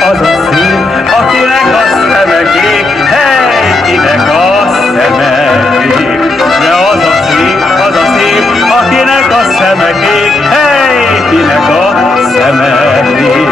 az a szép, akinek a szeme kék, hely, kinek a szeme kék. De az a szép, az a szép, akinek a szeme kék, hely, kinek a szeme kék.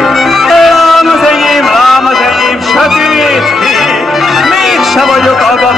Lám az enyém, lám az enyém, sötét kék, mégse vagyok a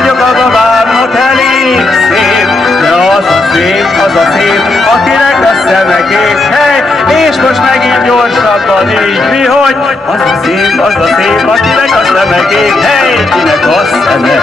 vagyok a babámnak elég szép, de az a szép, az a szép, akinek a szeme kék, hely, és most megint gyorsabban így mi, hogy az a szép, az a szép, akinek a szeme kék, hely, kinek a szeme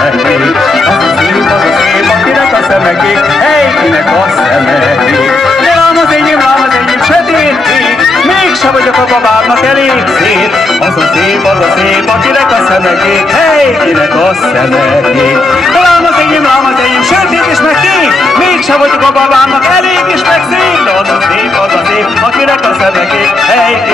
az a szép, az a szép, akinek a szeme kék, hely, kinek a szeme kék. De lám az enyém, lám az enyém, sötét kék, mégse vagyok a babámnak elég szép, az a szép, az a szép, akinek a szeme kék, hely, kinek a szeme kék. De lám az enyém, lám az enyém, sötét és meg kék, mégse vagyok a babámnak elég és meg szép, az az a